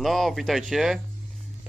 No, witajcie.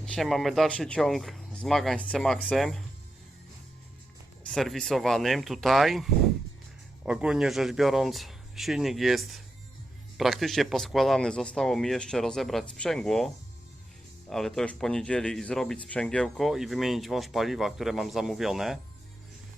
Dzisiaj mamy dalszy ciąg zmagań z C-Maxem serwisowanym tutaj. Ogólnie rzecz biorąc, silnik jest praktycznie poskładany. Zostało mi jeszcze rozebrać sprzęgło, ale to już w poniedzieli i zrobić sprzęgiełko i wymienić wąż paliwa, które mam zamówione.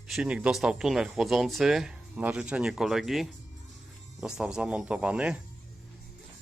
Silnik dostał tunel chłodzący na życzenie kolegi. Został zamontowany.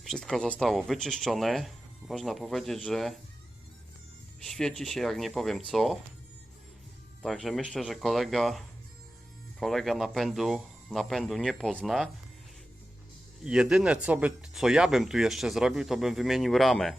Wszystko zostało wyczyszczone. Można powiedzieć, że świeci się jak nie powiem co. Także myślę, że kolega kolega napędu napędu nie pozna. Jedyne co by co ja bym tu jeszcze zrobił, to bym wymienił ramę.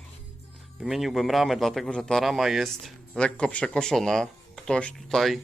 Wymieniłbym ramę, dlatego że ta rama jest lekko przekoszona. Ktoś tutaj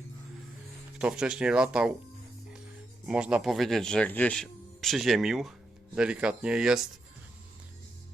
kto wcześniej latał, można powiedzieć, że gdzieś przyziemił delikatnie. Jest,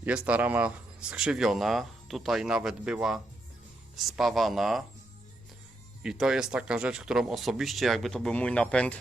jest ta rama skrzywiona. Tutaj nawet była spawana. I to jest taka rzecz, którą osobiście, jakby to był mój napęd,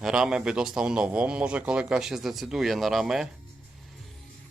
ramę by dostał nową. Może kolega się zdecyduje na ramę.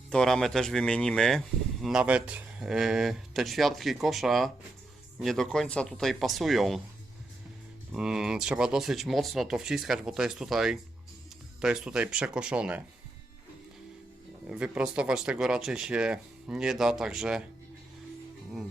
To ramę też wymienimy. Nawet yy, te ćwiartki kosza nie do końca tutaj pasują. Mm, trzeba dosyć mocno to wciskać, bo to jest tutaj to jest tutaj przekoszone. Wyprostować tego raczej się nie da, także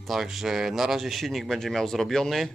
także na razie silnik będzie miał zrobiony,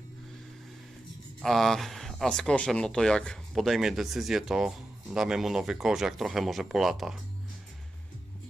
a, a z koszem, no to jak podejmie decyzję, to damy mu nowy kosz, jak trochę może po latach.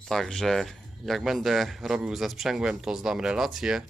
Także jak będę robił ze sprzęgłem, to zdam relację,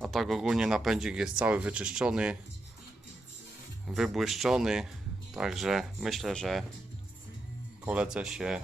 a tak ogólnie napędzik jest cały wyczyszczony, wybłyszczony, także myślę, że koledze się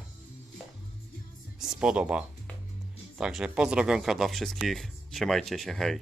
spodoba. Także pozdrowionka dla wszystkich, trzymajcie się, hej.